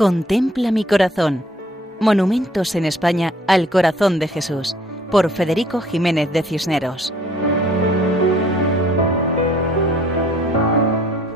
Contempla mi corazón. Monumentos en España al corazón de Jesús, por Federico Jiménez de Cisneros.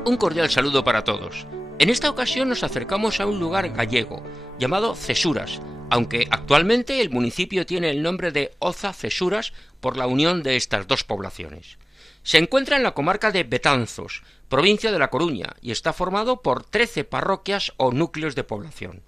Un cordial saludo para todos. En esta ocasión nos acercamos a un lugar gallego llamado Cesuras, aunque actualmente el municipio tiene el nombre de Oza Cesuras por la unión de estas dos poblaciones. Se encuentra en la comarca de Betanzos, provincia de La Coruña, y está formado por trece parroquias o núcleos de población.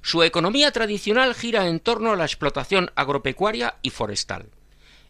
Su economía tradicional gira en torno a la explotación agropecuaria y forestal.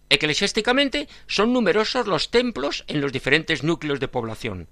Eclesiásticamente son numerosos los templos en los diferentes núcleos de población.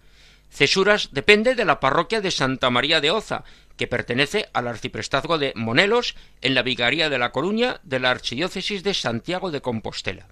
Cesuras depende de la parroquia de Santa María de Oza, que pertenece al arciprestazgo de Monelos en la Vigaría de La Coruña de la Archidiócesis de Santiago de Compostela.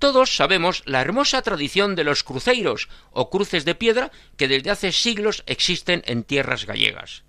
Todos sabemos la hermosa tradición de los cruceiros o cruces de piedra que desde hace siglos existen en tierras gallegas.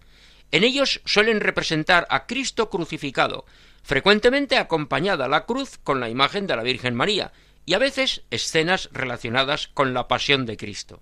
En ellos suelen representar a Cristo crucificado, frecuentemente acompañada la cruz con la imagen de la Virgen María, y a veces escenas relacionadas con la pasión de Cristo.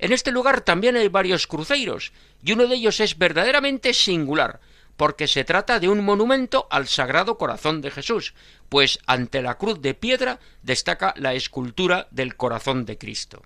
En este lugar también hay varios cruceiros, y uno de ellos es verdaderamente singular, porque se trata de un monumento al Sagrado Corazón de Jesús, pues ante la cruz de piedra destaca la escultura del corazón de Cristo.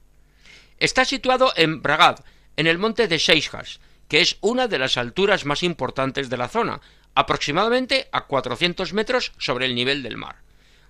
Está situado en Bragad, en el monte de Seixas, que es una de las alturas más importantes de la zona, aproximadamente a 400 metros sobre el nivel del mar.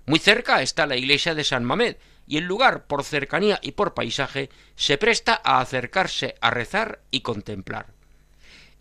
Muy cerca está la iglesia de San Mamed, y el lugar, por cercanía y por paisaje, se presta a acercarse a rezar y contemplar.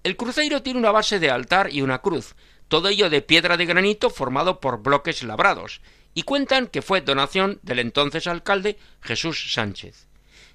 El cruceiro tiene una base de altar y una cruz, todo ello de piedra de granito formado por bloques labrados, y cuentan que fue donación del entonces alcalde Jesús Sánchez.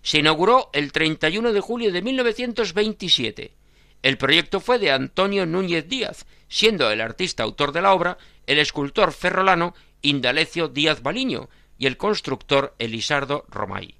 Se inauguró el 31 de julio de 1927. El proyecto fue de Antonio Núñez Díaz, siendo el artista autor de la obra el escultor ferrolano Indalecio Díaz Baliño y el constructor Elisardo Romay.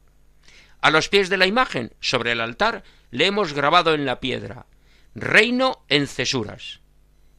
A los pies de la imagen, sobre el altar, le hemos grabado en la piedra Reino en cesuras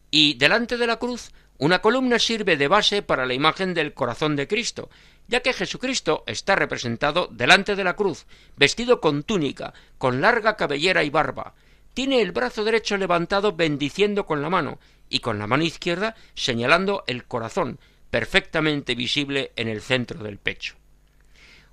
y delante de la cruz una columna sirve de base para la imagen del corazón de Cristo, ya que Jesucristo está representado delante de la cruz, vestido con túnica, con larga cabellera y barba. Tiene el brazo derecho levantado bendiciendo con la mano y con la mano izquierda señalando el corazón, perfectamente visible en el centro del pecho.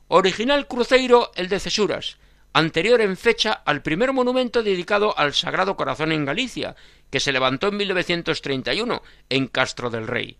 Original cruceiro el de Cesuras, anterior en fecha al primer monumento dedicado al Sagrado Corazón en Galicia, que se levantó en 1931 en Castro del Rey.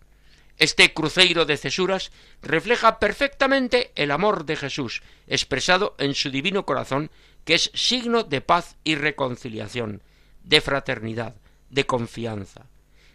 Este cruceiro de cesuras refleja perfectamente el amor de Jesús, expresado en su divino corazón, que es signo de paz y reconciliación, de fraternidad, de confianza.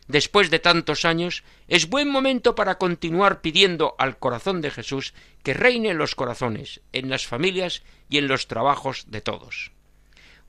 Después de tantos años, es buen momento para continuar pidiendo al corazón de Jesús que reine en los corazones, en las familias y en los trabajos de todos.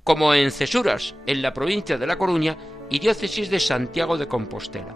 Como en Cesuras, en la provincia de La Coruña y diócesis de Santiago de Compostela.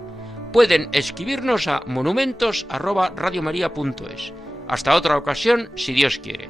Pueden escribirnos a monumentos@radiomaria.es. Hasta otra ocasión, si Dios quiere.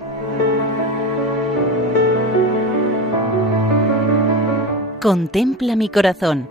Contempla mi corazón.